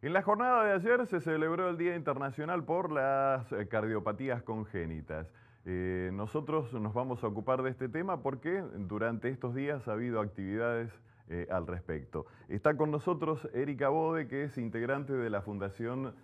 En la jornada de ayer se celebró el Día Internacional por las eh, Cardiopatías Congénitas. Eh, nosotros nos vamos a ocupar de este tema porque durante estos días ha habido actividades eh, al respecto. Está con nosotros Erika Bode, que es integrante de la Fundación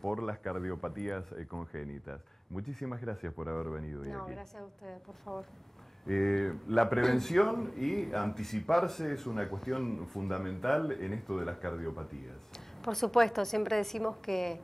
por las Cardiopatías Congénitas. Muchísimas gracias por haber venido. No, gracias a ustedes, por favor. la prevención y anticiparse es una cuestión fundamental en esto de las cardiopatías. Por supuesto, siempre decimos que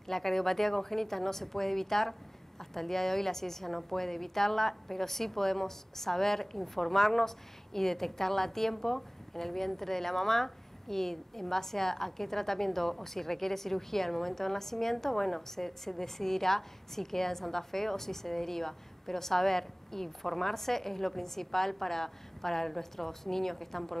la cardiopatía congénita no se puede evitar. Hasta el día de hoy la ciencia no puede evitarla, pero sí podemos saber, informarnos y detectarla a tiempo en el vientre de la mamá y en base a, qué tratamiento o si requiere cirugía al momento del nacimiento, bueno, se, decidirá si queda en Santa Fe o si se deriva. Pero saber e informarse es lo principal para, para nuestros niños que están por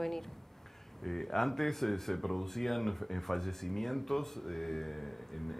venir. Eh, antes eh, se producían fallecimientos eh,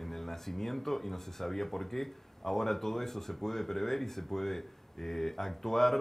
en, el nacimiento y no se sabía por qué. Ahora todo eso se puede prever y se puede actuar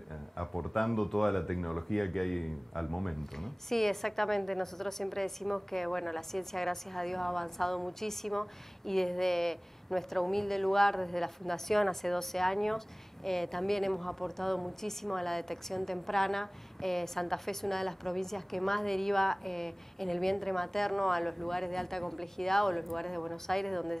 aportando toda la tecnología que hay al momento. Sí, exactamente. Nosotros siempre decimos que bueno, la ciencia, gracias a Dios, ha avanzado muchísimo y desde nuestro humilde lugar, desde la Fundación hace 12 años, eh, también hemos aportado muchísimo a la detección temprana. Eh, Santa Fe es una de las provincias que más deriva eh, en el vientre materno a los lugares de alta complejidad o los lugares de Buenos Aires donde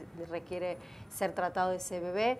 requiere ser tratado ese bebé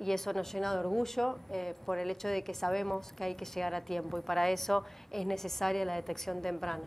y eso nos llena de orgullo por el hecho de que sabemos que hay que llegar a tiempo y para eso es necesaria la detección temprana.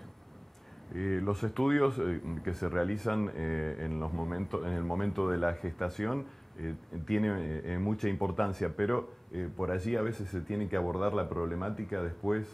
Los estudios que se realizan en, los en el momento de la gestación eh, tiene eh, mucha importancia, pero eh, por allí a veces se tiene que abordar la problemática después,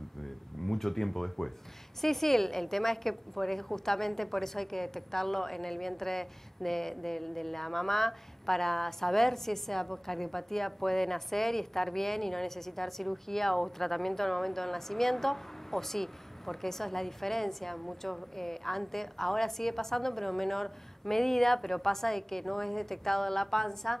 mucho tiempo después. Sí, sí, el, tema es que por, justamente por eso hay que detectarlo en el vientre de, la mamá para saber si esa cardiopatía puede nacer y estar bien y no necesitar cirugía o tratamiento en el momento del nacimiento, o sí porque eso es la diferencia. Muchos eh, antes, ahora sigue pasando, pero en menor medida, pero pasa de que no es detectado en la panza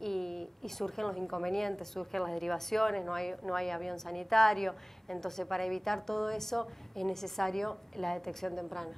y, surgen los inconvenientes, surgen las derivaciones, no hay, no hay avión sanitario. Entonces, para evitar todo eso es necesario la detección temprana.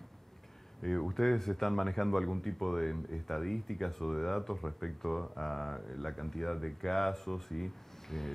Eh, ¿Ustedes están manejando algún tipo de estadísticas o de datos respecto a la cantidad de casos y eh,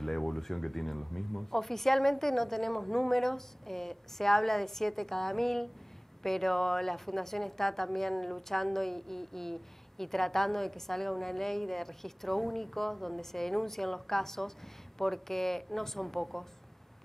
la evolución que tienen los mismos? Oficialmente no tenemos números, eh, se habla de 7 cada mil, pero la Fundación está también luchando y, tratando de que salga una ley de registro único donde se denuncien los casos, porque no son pocos.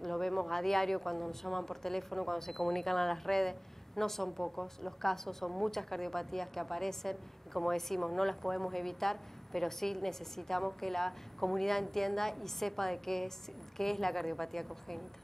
Lo vemos a diario cuando nos llaman por teléfono, cuando se comunican a las redes. No son pocos los casos, son muchas cardiopatías que aparecen y como decimos, no las podemos evitar, pero sí necesitamos que la comunidad entienda y sepa de qué es, qué es la cardiopatía congénita.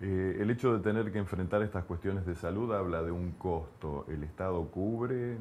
Eh, el hecho de tener que enfrentar estas cuestiones de salud habla de un costo. ¿El Estado cubre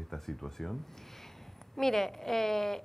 esta, situación? Mire, eh,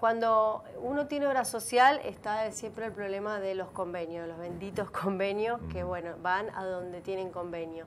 cuando uno tiene obra social está siempre el problema de los convenios, los benditos convenios que bueno, van a donde tienen convenio.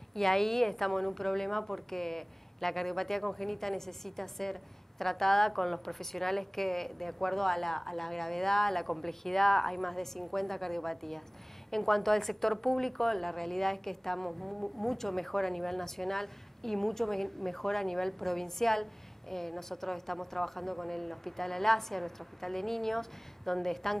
Y ahí estamos en un problema porque la cardiopatía congénita necesita ser tratada con los profesionales que, de acuerdo a la, gravedad, a la complejidad, hay más de 50 cardiopatías. En cuanto al sector público, la realidad es que estamos mucho mejor a nivel nacional y mucho mejor a nivel provincial. Eh, nosotros estamos trabajando con el Hospital Alasia, nuestro hospital de niños, donde están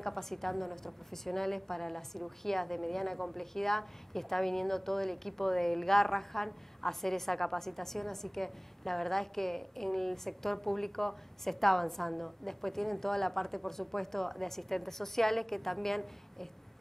capacitando a nuestros profesionales para las cirugías de mediana complejidad y está viniendo todo el equipo del Garrahan a hacer esa capacitación, así que la verdad es que en el sector público se está avanzando. Después tienen toda la parte, por supuesto, de asistentes sociales, que también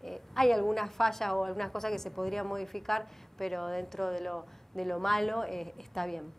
eh, hay algunas fallas o algunas cosas que se podrían modificar, pero dentro de lo, de lo malo eh, está bien.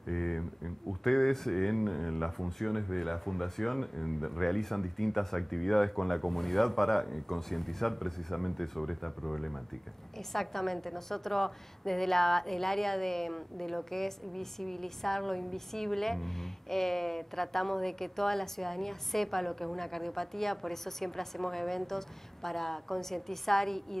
Eh, ustedes en, las funciones de la Fundación realizan distintas actividades con la comunidad para eh, concientizar precisamente sobre esta problemática. Exactamente, nosotros desde el área de, lo que es visibilizar lo invisible, eh, tratamos de que toda la ciudadanía sepa lo que es una cardiopatía, por eso siempre hacemos eventos para concientizar y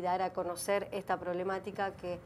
dar a conocer esta problemática que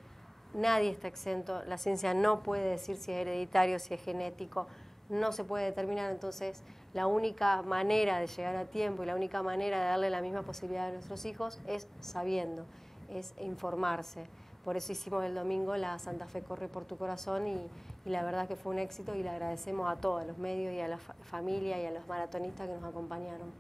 nadie está exento, la ciencia no puede decir si es hereditario, si es genético, no se puede determinar, entonces la única manera de llegar a tiempo y la única manera de darle la misma posibilidad a nuestros hijos es sabiendo, es informarse. Por eso hicimos el domingo la Santa Fe Corre por tu Corazón y, la verdad que fue un éxito y le agradecemos a todos, a los medios y a la familia y a los maratonistas que nos acompañaron.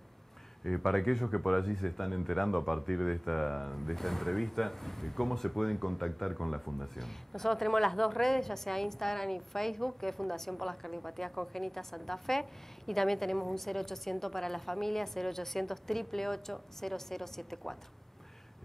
Eh, para aquellos que por allí se están enterando a partir de esta, entrevista, eh, ¿cómo se pueden contactar con la Fundación? Nosotros tenemos las dos redes, ya sea Instagram y Facebook, que es Fundación por las Cardiopatías Congénitas Santa Fe, y también tenemos un 0800 para la familia, 0800 888 0074.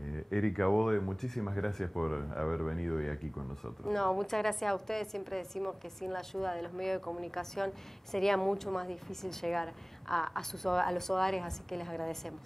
Eh, Erika Bode, muchísimas gracias por haber venido hoy aquí con nosotros. No, muchas gracias a ustedes. Siempre decimos que sin la ayuda de los medios de comunicación sería mucho más difícil llegar a, sus, a los hogares, así que les agradecemos.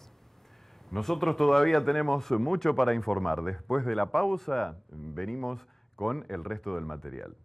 Nosotros todavía tenemos mucho para informar. Después de la pausa, venimos con el resto del material.